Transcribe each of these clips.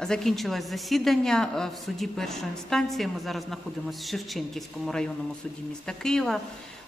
Закінчилось засідання е, в суді першої інстанції. Ми зараз знаходимося в Шевченківському районному суді міста Києва.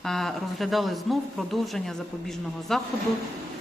Е, Розглядали знов продовження запобіжного заходу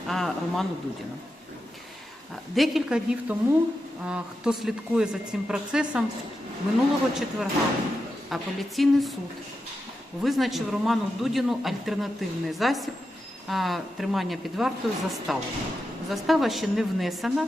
е, Роману Дудіну. Декілька днів тому, хто слідкує за цим процесом, минулого четверга апеляційний суд визначив Роману Дудіну альтернативний засіб тримання під вартою заставу. Застава ще не внесена,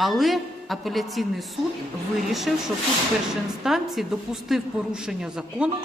але апеляційний суд вирішив, що суд першої інстанції допустив порушення закону,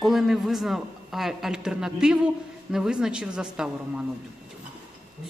коли не визнав альтернативу, не визначив заставу Роману Дудіну.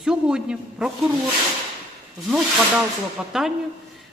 Сьогодні прокурор знов подав клопотання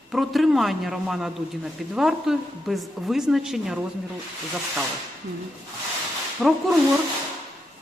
про тримання Романа Дудіна під вартою без визначення розміру застави. Прокурор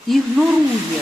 ігнорує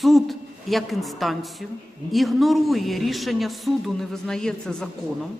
суд як інстанцію, ігнорує рішення суду, не визнає це законом.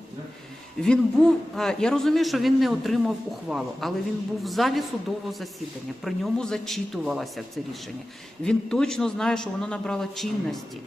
Він був, е, я розумію, що він не отримав ухвалу, але він був в залі судового засідання. При ньому зачитувалося це рішення. Він точно знає, що воно набрало чинності,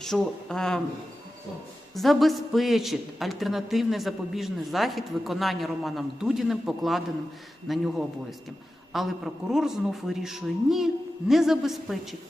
що е, забезпечить альтернативний запобіжний захід виконання Романом Дудіним, покладеним на нього обов'язком. Але прокурор знов вирішує ні, не забезпечить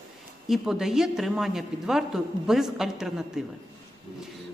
і подає тримання під вартою без альтернативи.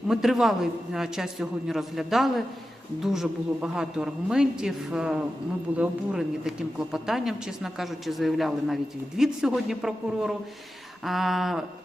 Ми тривалий е, час сьогодні розглядали. Дуже було багато аргументів. Е, Ми були обурені таким клопотанням, чесно кажучи, заявляли навіть відвід сьогодні прокурору.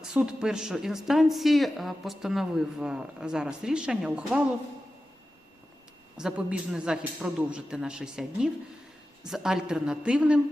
Суд першої інстанції е, постановив е, зараз рішення, ухвалу запобіжний захід продовжити на 60 днів з альтернативним,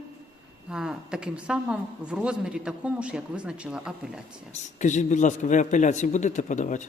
таким самим в розмірі такому ж, як визначила апеляція. Скажіть, будь ласка, ви апеляцію будете подавати?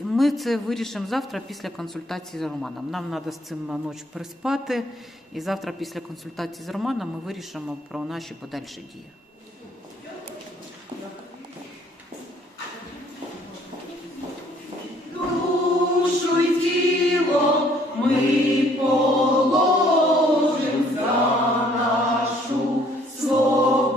Ми це вирішимо завтра після консультації з Романом. Нам треба з цим на ніч приспати, і завтра після консультації з Романом ми вирішимо про наші подальші дії.